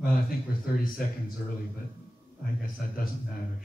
Well, I think we're 30 seconds early, but I guess that doesn't matter.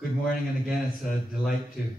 Good morning, and again, it's a delight to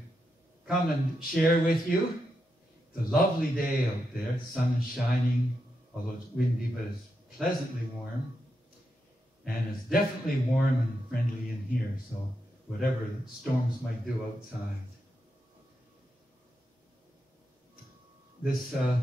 come and share with you. It's a lovely day out there. sun is shining, although it's windy, but it's pleasantly warm. And it's definitely warm and friendly in here, so whatever storms might do outside. This uh,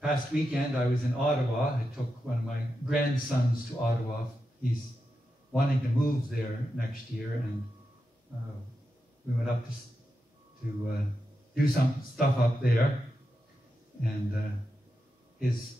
past weekend, I was in Ottawa. I took one of my grandsons to Ottawa. He's wanting to move there next year, and uh, we went up to, to uh, do some stuff up there. And uh, his,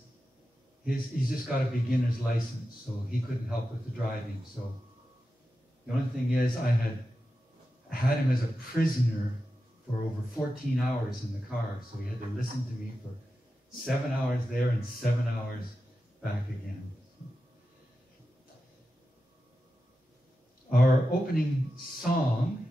his, he's just got a beginner's license, so he couldn't help with the driving. So the only thing is, I had had him as a prisoner for over 14 hours in the car, so he had to listen to me for seven hours there and seven hours back again. Our opening song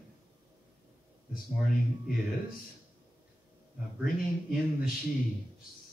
this morning is uh, Bringing in the Sheaves.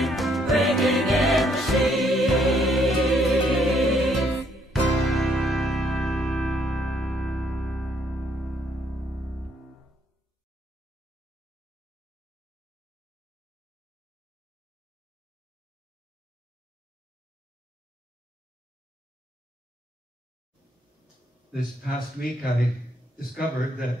This past week I discovered that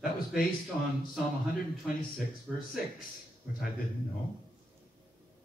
that was based on Psalm 126, verse 6, which I didn't know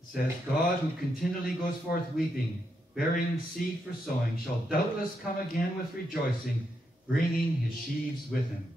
says, God who continually goes forth weeping, bearing seed for sowing, shall doubtless come again with rejoicing, bringing his sheaves with him.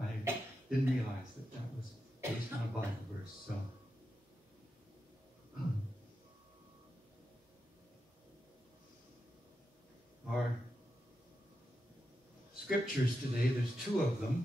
I didn't realize that that was based on a Bible verse, so. Our scriptures today, there's two of them,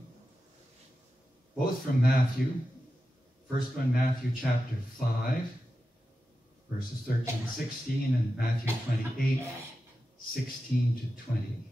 both from Matthew. First one, Matthew chapter 5 verses 13 to 16, and Matthew 28, 16 to 20.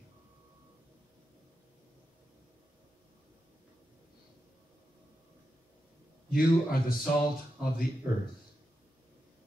You are the salt of the earth.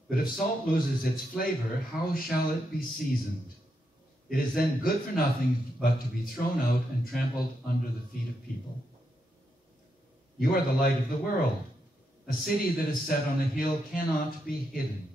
But if salt loses its flavor, how shall it be seasoned? It is then good for nothing but to be thrown out and trampled under the feet of people. You are the light of the world. A city that is set on a hill cannot be hidden.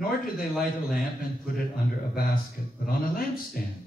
Nor do they light a lamp and put it under a basket, but on a lampstand,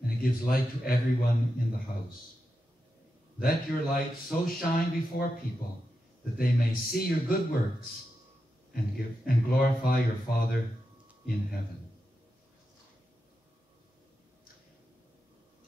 and it gives light to everyone in the house. Let your light so shine before people that they may see your good works and, give, and glorify your Father in heaven.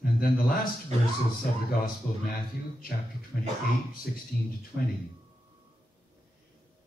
And then the last verses of the Gospel of Matthew, chapter 28, 16 to 20.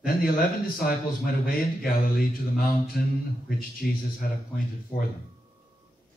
Then the eleven disciples went away into Galilee to the mountain which Jesus had appointed for them.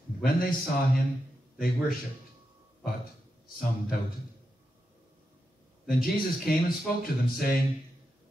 And when they saw him, they worshipped, but some doubted. Then Jesus came and spoke to them, saying,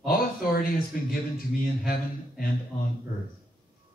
All authority has been given to me in heaven and on earth.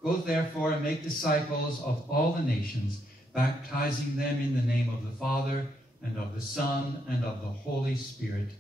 Go therefore and make disciples of all the nations, baptizing them in the name of the Father, and of the Son, and of the Holy Spirit,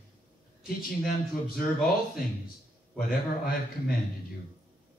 teaching them to observe all things, whatever I have commanded you.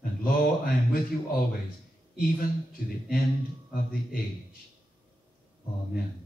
And lo, I am with you always, even to the end of the age. Amen.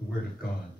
The Word of God.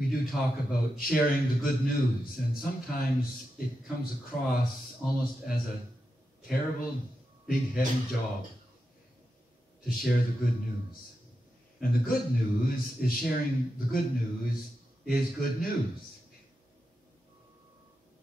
We do talk about sharing the good news, and sometimes it comes across almost as a terrible, big, heavy job to share the good news. And the good news is sharing the good news is good news.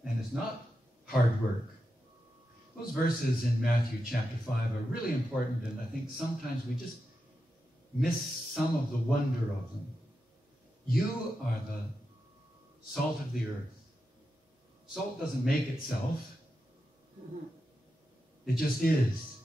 And it's not hard work. Those verses in Matthew chapter 5 are really important, and I think sometimes we just miss some of the wonder of them. You are the salt of the earth. Salt doesn't make itself. It just is.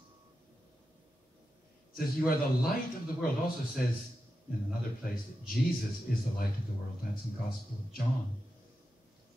It says you are the light of the world. Also says in another place that Jesus is the light of the world. That's in Gospel of John.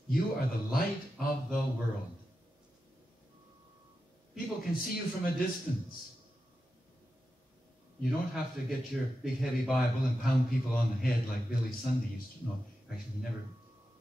You are the light of the world. People can see you from a distance. You don't have to get your big heavy Bible and pound people on the head like Billy Sunday used to. No, actually, he never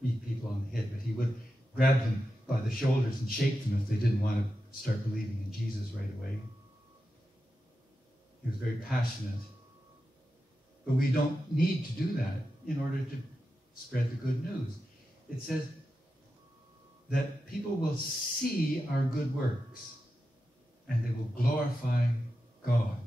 beat people on the head, but he would grab them by the shoulders and shake them if they didn't want to start believing in Jesus right away. He was very passionate. But we don't need to do that in order to spread the good news. It says that people will see our good works and they will glorify God.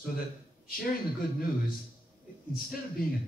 So that sharing the good news, instead of being a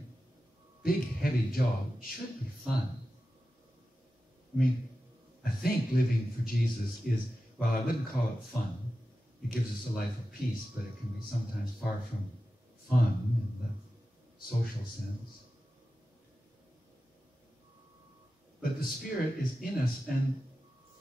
big, heavy job, should be fun. I mean, I think living for Jesus is, well, I wouldn't call it fun. It gives us a life of peace, but it can be sometimes far from fun in the social sense. But the Spirit is in us and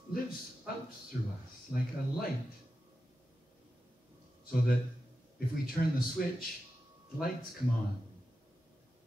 lives out through us like a light so that if we turn the switch, the lights come on.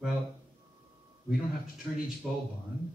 Well, we don't have to turn each bulb on.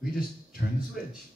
We just turn the switch.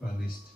Well, at least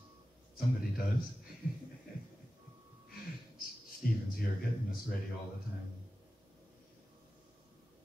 somebody does. Stephen's here getting us ready all the time.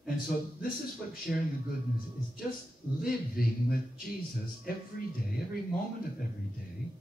And so this is what sharing the good news is just living with Jesus every day, every moment of every day.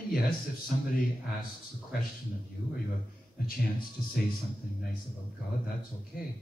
And yes, if somebody asks a question of you or you have a chance to say something nice about God, that's okay.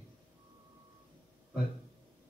But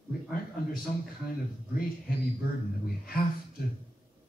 we aren't under some kind of great heavy burden that we have to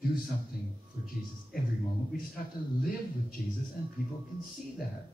do something for Jesus every moment. We just have to live with Jesus and people can see that.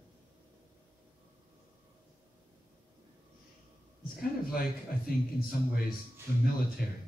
It's kind of like, I think, in some ways, the military.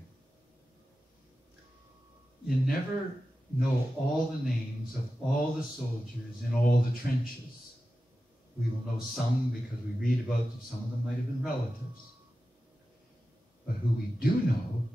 you never know all the names of all the soldiers in all the trenches. We will know some because we read about them. Some of them might have been relatives. But who we do know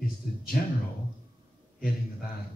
is the general heading the battle.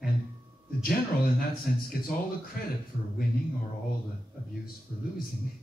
And the general, in that sense, gets all the credit for winning or all the abuse for losing,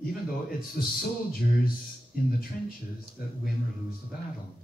even though it's the soldiers in the trenches that win or lose the battle.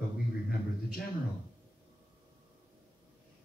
But we remember the general.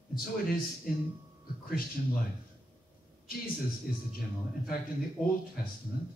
And so it is in the Christian life. Jesus is the general. In fact, in the Old Testament,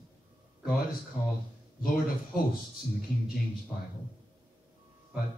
God is called Lord of hosts in the King James Bible. But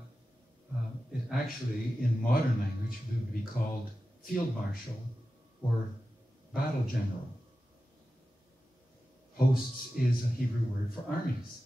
uh, it actually, in modern language, would be called field marshal or battle general. Hosts is a Hebrew word for armies,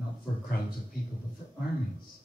not for crowds of people, but for armies.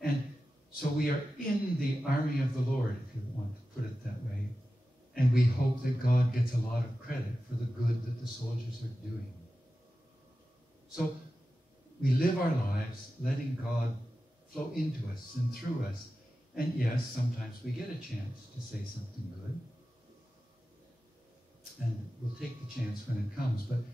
And so we are in the army of the Lord, if you want to put it that way. And we hope that God gets a lot of credit for the good that the soldiers are doing. So we live our lives letting God flow into us and through us. And yes, sometimes we get a chance to say something good. And we'll take the chance when it comes. But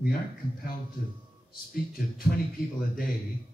we aren't compelled to speak to 20 people a day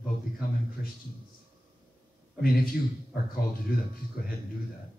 about becoming Christians. I mean, if you are called to do that, please go ahead and do that.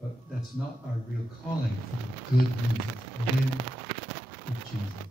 But that's not our real calling for the good news. Live with Jesus.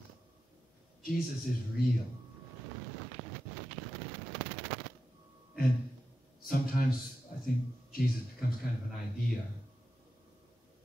Jesus is real. And sometimes I think Jesus becomes kind of an idea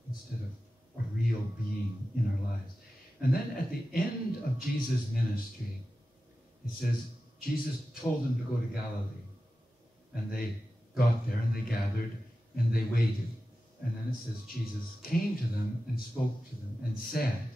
instead of a real being in our lives. And then at the end of Jesus' ministry, it says Jesus told them to go to Galilee. And they got there and they gathered and they waited. And then it says Jesus came to them and spoke to them and said,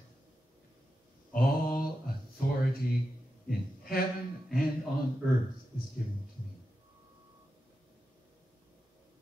All authority in heaven and on earth is given to me.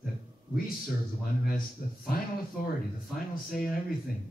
That we serve the one who has the final authority, the final say in everything.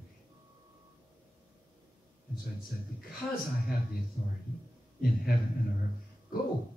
And so said, Because I have the authority in heaven and earth, go.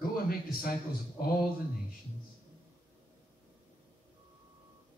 Go and make disciples of all the nations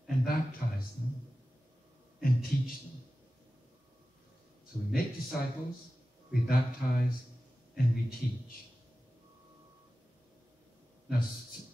and baptize them and teach them. So we make disciples, we baptize, and we teach. Now,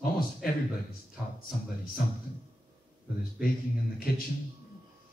almost everybody's taught somebody something, whether it's baking in the kitchen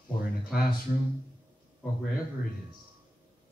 or in a classroom or wherever it is.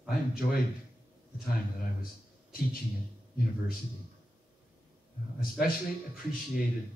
I enjoyed the time that I was teaching at university. Uh, especially appreciated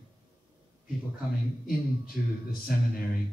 people coming into the seminary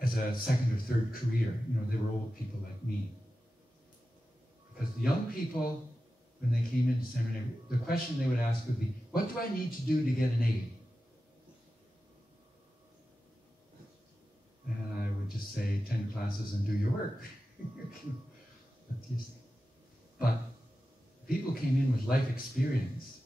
as a second or third career. You know, they were old people like me. Because the young people, when they came into seminary, the question they would ask would be, what do I need to do to get an A? And I would just say 10 classes and do your work. but people came in with life experience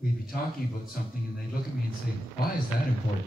we'd be talking about something and they'd look at me and say, why is that important?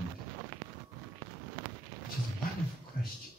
Which is a wonderful question.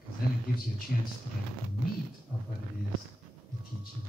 Because then it gives you a chance to get the meat of what it is you're teaching,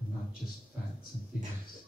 and not just facts and figures.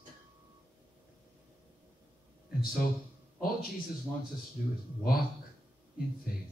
And so all Jesus wants us to do is walk in faith.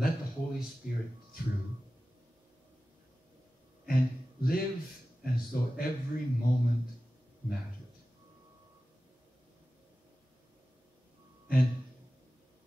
Let the Holy Spirit through. And live as though every moment mattered. And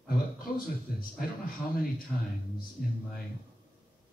I will close with this. I don't know how many times in my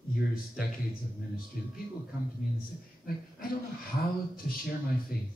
years, decades of ministry, people come to me and say, like, I don't know how to share my faith.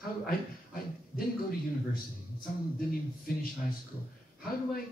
How I, I didn't go to university. Some didn't even finish high school. How do I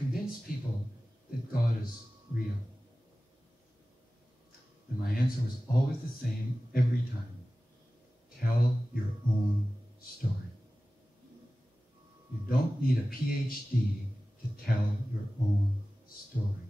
convince people that God is real? And my answer was always the same every time. Tell your own story. You don't need a PhD to tell your own story.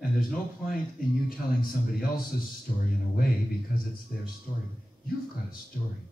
And there's no point in you telling somebody else's story in a way because it's their story. You've got a story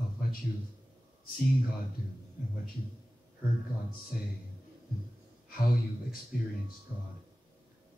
of what you've seen God do and what you've heard God say and how you experience God.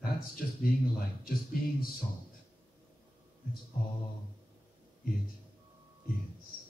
That's just being light, just being salt. It's all it is.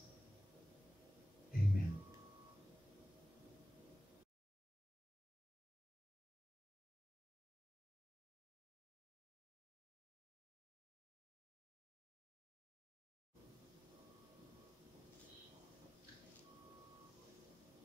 Amen.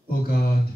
Oh God,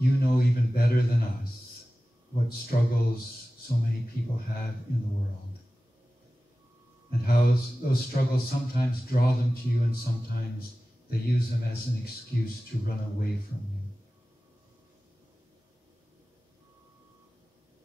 you know even better than us what struggles so many people have in the world. And how those struggles sometimes draw them to you and sometimes they use them as an excuse to run away from you.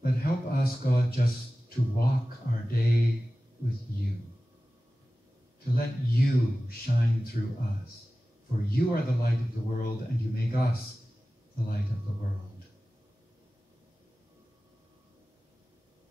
But help us, God, just to walk our day with you, to let you shine through us. For you are the light of the world, and you make us the light of the world.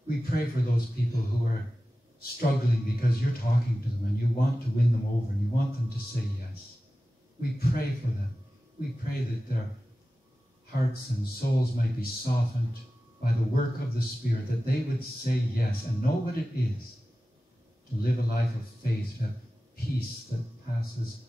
We pray for those people who are struggling because you're talking to them and you want to win them over and you want them to say yes. We pray for them. We pray that their hearts and souls might be softened by the work of the Spirit, that they would say yes and know what it is to live a life of faith, to have peace that passes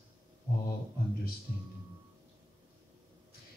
all understanding.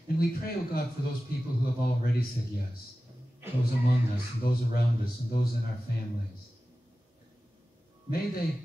And we pray, O oh God, for those people who have already said yes, those among us, and those around us, and those in our families. May they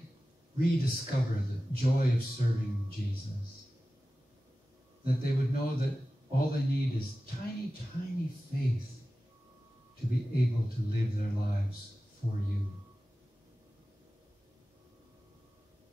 rediscover the joy of serving Jesus. That they would know that all they need is tiny, tiny faith to be able to live their lives for you.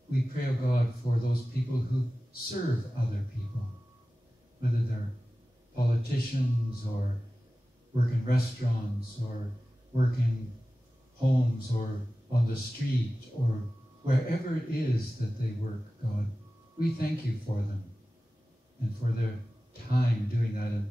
We pray, O oh God, for those people who serve other people, whether they're politicians or work in restaurants or work in homes or on the street or wherever it is that they work, God. We thank you for them and for their time doing that. And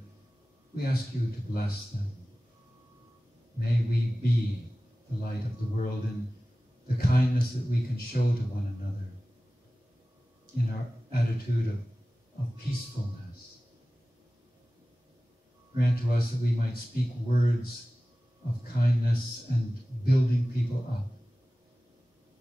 we ask you to bless them. May we be the light of the world and the kindness that we can show to one another in our attitude of, of peacefulness. Grant to us that we might speak words of kindness and building people up.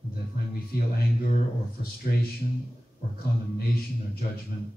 And that when we feel anger or frustration or condemnation or judgment,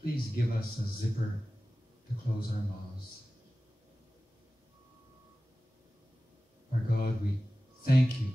please give us a zipper to close our mouths. Our God, we thank you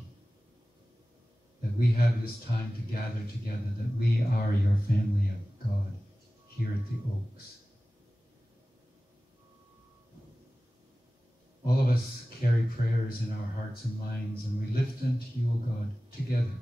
that we have this time to gather together, that we are your family of God here at the Oaks. All of us carry prayers in our hearts and minds, and we lift them to you, O God, together,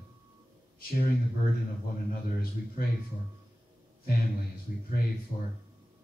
sharing the burden of one another as we pray for family, as we pray for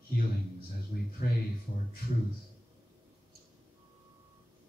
healings, as we pray for truth.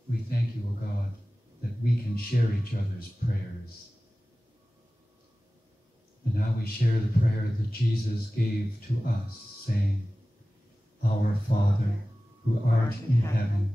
We thank you, O God, that we can share each other's prayers. And now we share the prayer that Jesus gave to us, saying, Our Father, who art in heaven,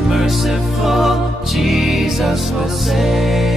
Merciful, Jesus will save.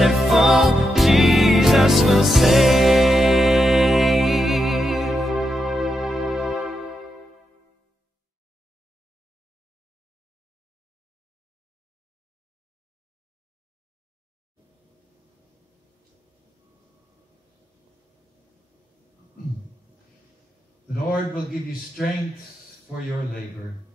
Merciful, Jesus will save. The Lord will give you strength for your labor.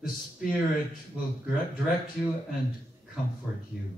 The Spirit will direct you and comfort you.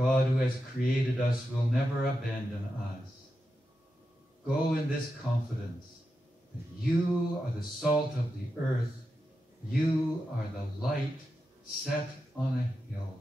God, who has created us, will never abandon us. Go in this confidence that you are the salt of the earth, you are the light set on a hill.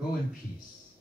Go in peace.